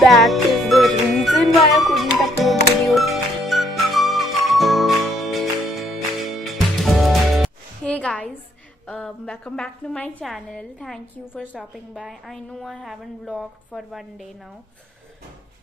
that is the reason why I couldn't upload videos. Hey guys, um, welcome back to my channel. Thank you for stopping by. I know I haven't vlogged for one day now.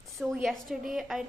So yesterday I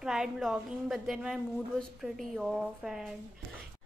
tried vlogging, but then my mood was pretty off. And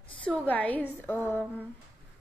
so guys, um,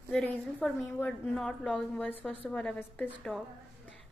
the reason for me not vlogging was first of all I was pissed off.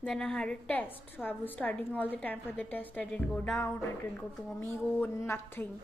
Then I had a test, so I was studying all the time for the test. I didn't go down. I didn't go to Amigo. Nothing.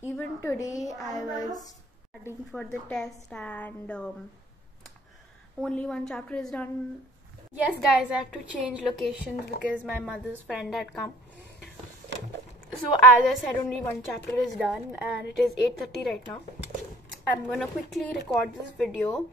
Even today I was studying for the test and um, only one chapter is done. Yes, guys, I had to change locations because my mother's friend had come. So as I said, only one chapter is done, and it is 8:30 right now. I'm gonna quickly record this video,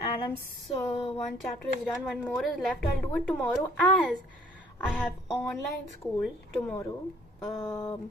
and I'm so one chapter is done. One more is left. I'll do it tomorrow as I have online school tomorrow. Um,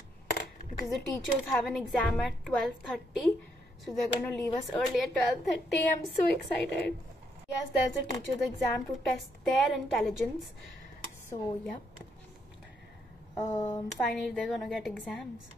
because the teachers have an exam at 12:30 so they're going to leave us early at 12:30 i'm so excited yes there's a teacher's exam to test their intelligence so yep um finally they're to get exams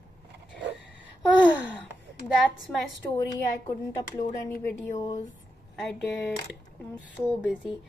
that's my story i couldn't upload any videos i did i'm so busy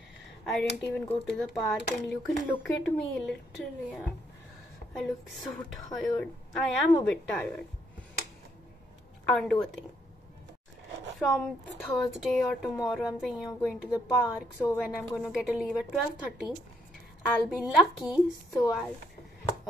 i didn't even go to the park and you can look at me literally yeah. I look so tired. I am a bit tired. Can't do a thing. From Thursday or tomorrow, I'm thinking of going to the park. So when I'm going to get a leave at 12:30, I'll be lucky. So I'll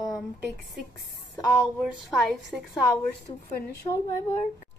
um, take six hours, five six hours to finish all my work.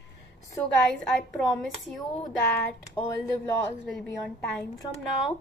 So guys, I promise you that all the vlogs will be on time from now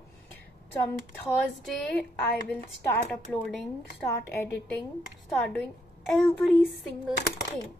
from Thursday I will start uploading, start editing, start doing every single thing.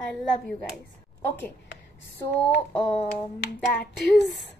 I love you guys. Okay, so um, that is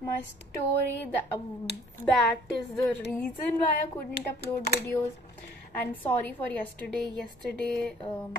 my story. That um, that is the reason why I couldn't upload videos. And sorry for yesterday. Yesterday, um,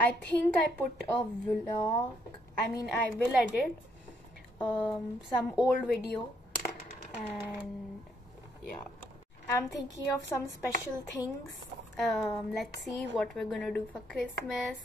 I think I put a vlog. I mean, I will edit um, some old video and yeah. I'm thinking of some special things. Um, let's see what we're gonna do for christmas.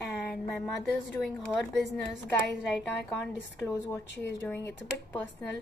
And my mother's doing her business. Guys right now i can't disclose what she is doing. It's a bit personal.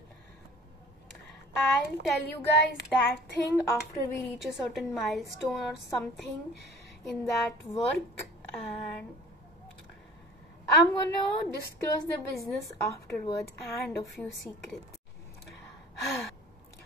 I'll tell you guys that thing after we reach a certain milestone or something in that work and i'm gonna disclose the business afterwards and a few secrets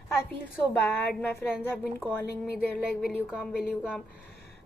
I feel so bad. My friends have been calling me. They're like, Will you come? Will you come?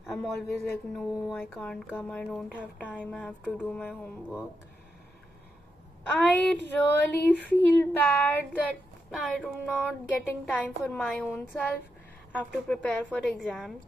I'm always like, No, I can't come. I don't have time. I have to do my homework. I really feel bad that I'm not getting time for my own self. I have to prepare for exams.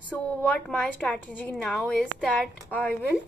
So, what my strategy now is that I will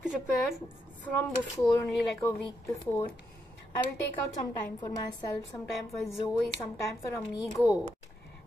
prepare from before, only like a week before I will take out some time for myself, some time for Zoe, some time for Amigo.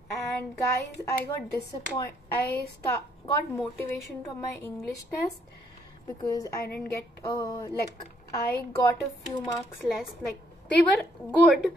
And guys, I got disappointed. I start got motivation from my English test because I didn't get uh like I got a few marks less. Like they were good,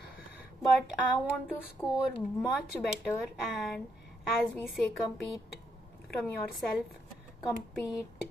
but I want to score much better. And as we say, compete from yourself, compete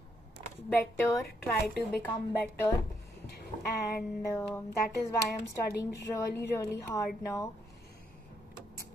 better, try to become better. And um, that is why i'm studying really really hard now.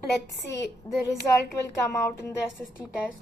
Let's see. The result will come out in the sst test.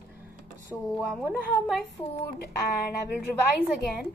So i'm gonna have my food and i will revise again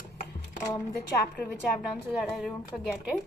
um, the chapter which i've done so that i don't forget it.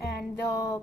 And the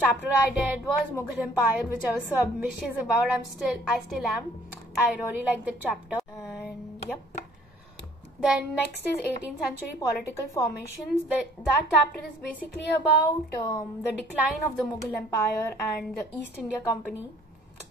chapter i did was mughal empire which i was so ambitious about. I'm still i still am. I really like the chapter. And yep. Then next is 18th century political formations. That that chapter is basically about um, the decline of the mughal empire and the east india company.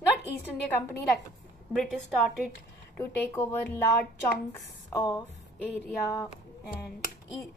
Not east india company like british started to take over large chunks of area and e-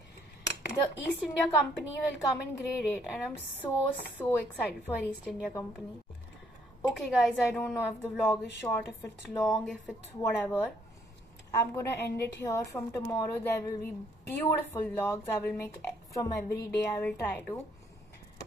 the east india company will come and grade it and i'm so so excited for east india company okay guys i don't know if the vlog is short if it's long if it's whatever I'm gonna end it here. From tomorrow, there will be beautiful vlogs. I will make from every day. I will try to.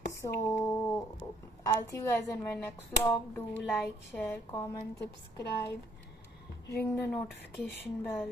So I'll see you guys in my next vlog. Do like, share, comment, subscribe, ring the notification bell.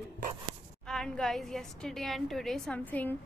And guys, yesterday and today something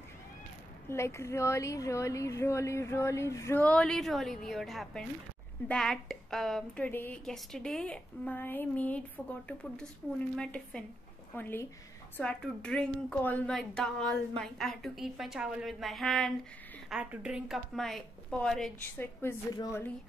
like really, really, really, really, really, really weird happened. That um, today, yesterday, my maid forgot to put the spoon in my tiffin only. So I had to drink all my dal. My I had to eat my chawal with my hand. I had to drink up my porridge. So it was really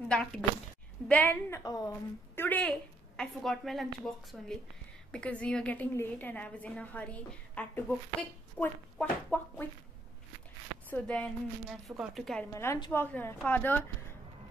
that good. Then um, today I forgot my lunchbox only because we were getting late and I was in a hurry. I had to go quick, quick, quick, quick, quick. So then I forgot to carry my lunchbox and my father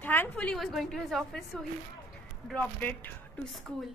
thankfully was going to his office so he dropped it to school.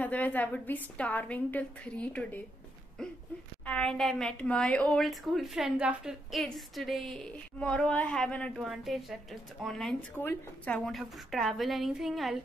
Otherwise I would be starving till 3 today. and I met my old school friends after ages today. Tomorrow I have an advantage that it's online school so I won't have to travel anything. I'll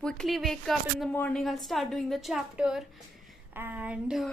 quickly wake up in the morning, I'll start doing the chapter and uh,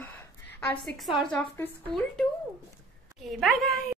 I have 6 hours after school too. Okay, bye guys.